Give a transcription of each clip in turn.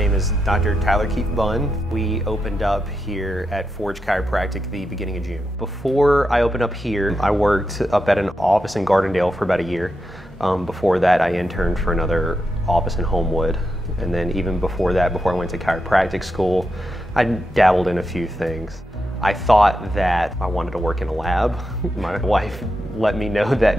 name is Dr. Tyler Keith Bunn. We opened up here at Forge Chiropractic the beginning of June. Before I opened up here, I worked up at an office in Gardendale for about a year. Um, before that, I interned for another office in Homewood. And then even before that, before I went to chiropractic school, I dabbled in a few things. I thought that I wanted to work in a lab. My wife let me know that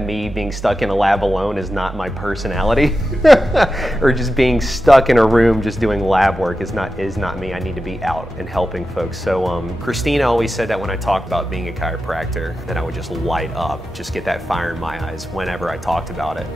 me being stuck in a lab alone is not my personality. or just being stuck in a room just doing lab work is not is not me. I need to be out and helping folks. So um, Christina always said that when I talked about being a chiropractor, that I would just light up, just get that fire in my eyes whenever I talked about it.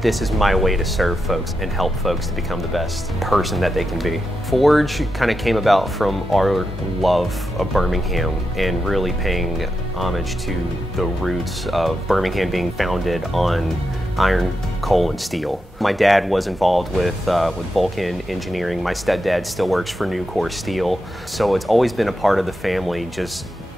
This is my way to serve folks and help folks to become the best person that they can be. Forge kind of came about from our love of Birmingham and really paying homage to the roots of Birmingham being founded on iron, coal, and steel. My dad was involved with, uh, with Vulcan Engineering. My stepdad still works for Nucor Steel. So it's always been a part of the family just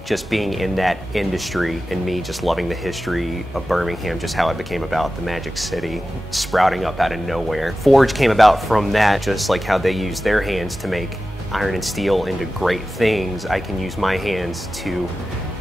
just being in that industry and me just loving the history of Birmingham, just how it became about the Magic City sprouting up out of nowhere. Forge came about from that, just like how they use their hands to make iron and steel into great things, I can use my hands to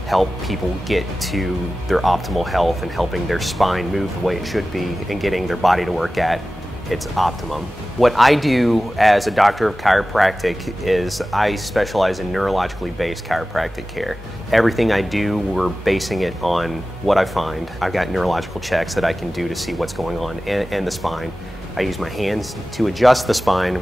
help people get to their optimal health and helping their spine move the way it should be and getting their body to work at its optimum. What I do as a doctor of chiropractic is I specialize in neurologically based chiropractic care. Everything I do, we're basing it on what I find. I've got neurological checks that I can do to see what's going on in, the spine. I use my hands to adjust the spine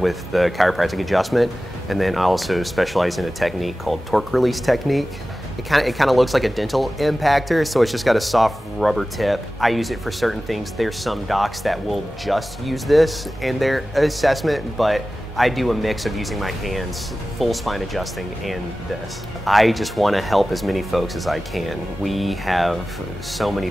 with the chiropractic adjustment, and then I also specialize in a technique called torque release technique. It kind of it kind of looks like a dental impactor, so it's just got a soft rubber tip. I use it for certain things. There's some docs that will just use this in their assessment, but I do a mix of using my hands, full spine adjusting, and this. I just want to help as many folks as I can. We have so many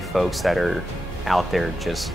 folks that are out there just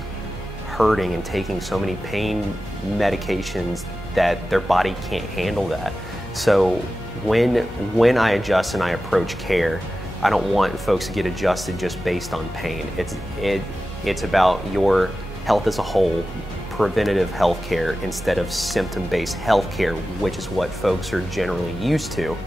hurting and taking so many pain medications that their body can't handle that. So when, when I adjust and I approach care, I don't want folks to get adjusted just based on pain. It's, it, it's about your health as a whole, preventative health care instead of symptom-based health care, which is what folks are generally used to.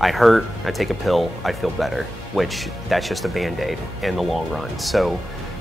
I hurt, I take a pill, I feel better, which that's just a band-aid in the long run. So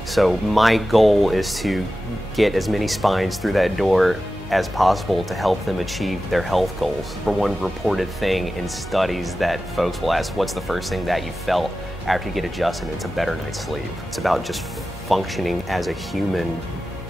so my goal is to get as many spines through that door as possible to help them achieve their health goals. For one reported thing in studies that folks will ask, what's the first thing that you felt after you get adjusted? It's a better night's sleep. It's about just functioning as a human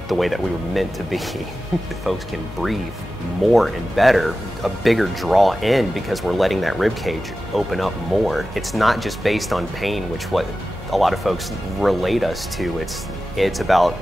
the way that we were meant to be. folks can breathe more and better, a bigger draw in because we're letting that rib cage open up more. It's not just based on pain, which what a lot of folks relate us to. It's, it's about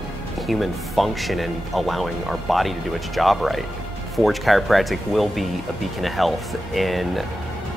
human function and allowing our body to do its job right. Forge Chiropractic will be a beacon of health in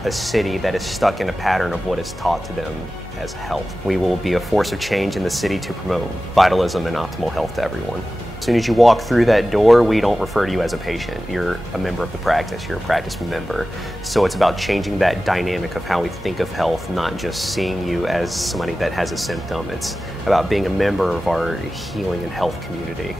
a city that is stuck in a pattern of what is taught to them as health. We will be a force of change in the city to promote vitalism and optimal health to everyone. As soon as you walk through that door, we don't refer to you as a patient. You're a member of the practice, you're a practice member. So it's about changing that dynamic of how we think of health, not just seeing you as somebody that has a symptom. It's about being a member of our healing and health community.